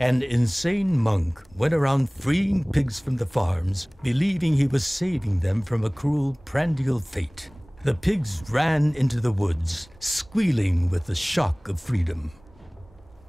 An insane monk went around freeing pigs from the farms, believing he was saving them from a cruel prandial fate. The pigs ran into the woods, squealing with the shock of freedom.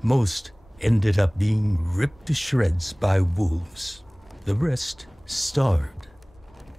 Most ended up being ripped to shreds by wolves. The rest starved,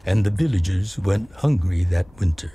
and the villagers went hungry that winter.